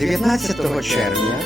19 червня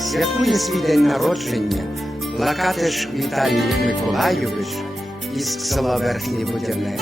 святкує свій день народження Лакатиш Віталій Миколайович із села Верхнє Водяне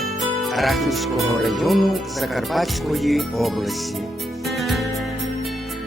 Рахівського району Закарпатської області.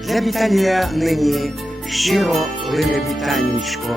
Для Віталія нині щиро лине вітаннячко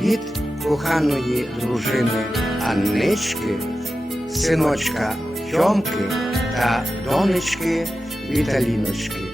від коханої дружини Аннички, синочка Тьомки та донечки Віталіночки.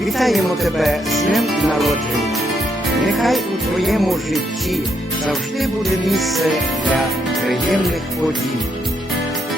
Вітаємо тебе з днем народження. Нехай у твоєму житті завжди буде місце для приємних подій,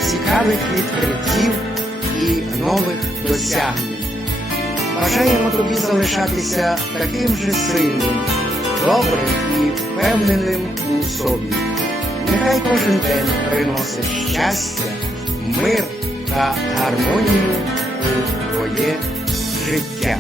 цікавих відкриттів і нових досягнень. Бажаємо тобі залишатися таким же сильним, добрим і впевненим у собі. Нехай кожен день приносить щастя, мир та гармонію життя.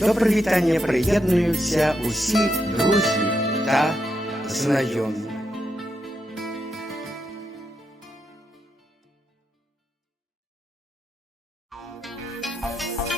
До привітання приєднуються усі друзі та знайомі. Опа!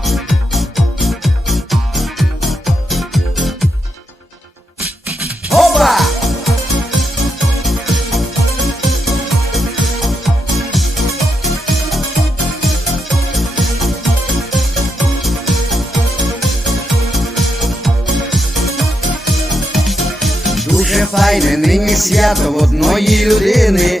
Дуже нині свято в одної людини,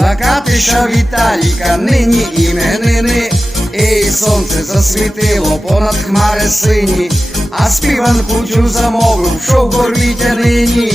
Лакатиша Віталіка, нині іменини. Ей, сонце засвітило понад хмари сині, а співанку цю замовив, що в горлі нині.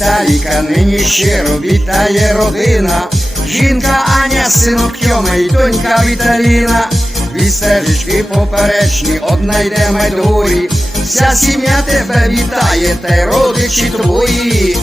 Віталіка нині щиро вітає родина. Жінка Аня, синок Тьома і донька Віталіна. Дві стежечки поперечні, одна йде майдурі. Вся сім'я тебе вітає, та й родичі твої.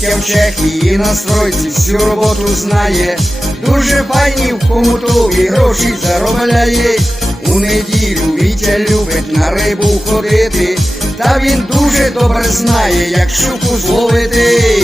Вітя в Чехії настройці всю роботу знає, дуже файні в комутові гроші заробляє. У неділю Вітя любить на рибу ходити, та він дуже добре знає, як щуку зловити.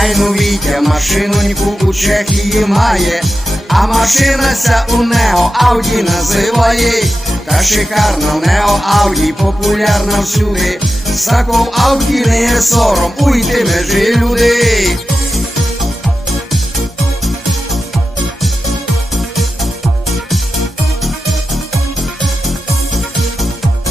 Файну Вітя машиноньку у Чехії має, а машина ся у Нео Ауді називає. Та шикарна Нео Ауді популярна всюди. Саков Ауді не є сором, уйти межі людей.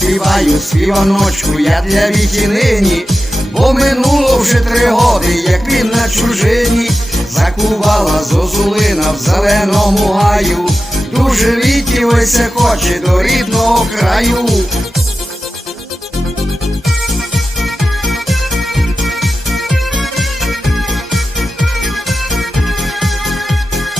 Співаю співаночку я для віті нині, бо минуло вже три годи, як він на чужині, закувала зозулина в зеленому гаю, дуже віті веся хоче до рідного краю.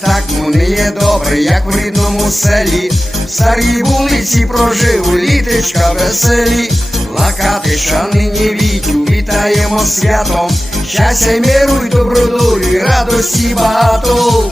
Так, ну є добре, як в рідному селі. В старій вулиці прожив літечка веселі. Лакатиша нині вітю, вітаємо святом. Щастя, миру й добродурі, радості багато.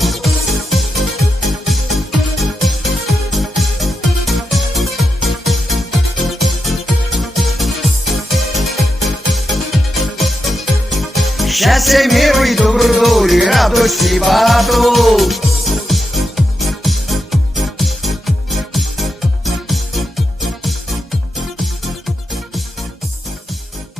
Щастя, миру і добродолю, і радості багато.